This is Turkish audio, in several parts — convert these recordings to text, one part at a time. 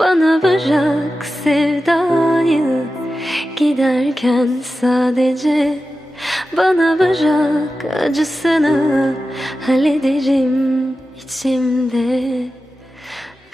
Bana bırak sevdayı. Giderken sadece Bana bırak acısını Hallederim içimde.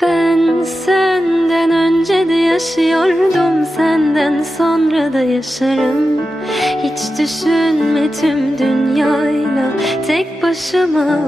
Ben senden önce de yaşıyordum Senden sonra da yaşarım. Hiç düşünme tüm dünyayla başıma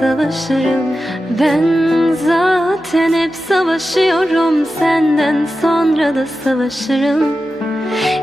savaşırım. Ben zaten hep savaşıyorum. Senden sonra da savaşırım.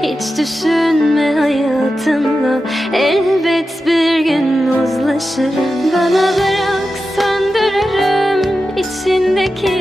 Hiç düşünme hayatınla Elbet bir gün uzlaşırım. Bana bırak söndürürüm içindeki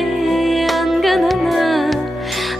yangınını.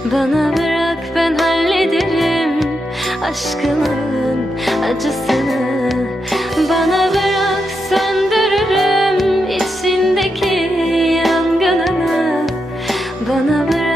Bana bırak ben hallederim aşkımın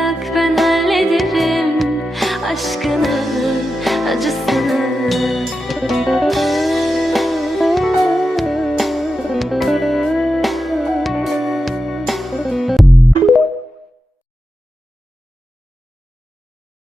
bırak ben hallederim aşkının acısını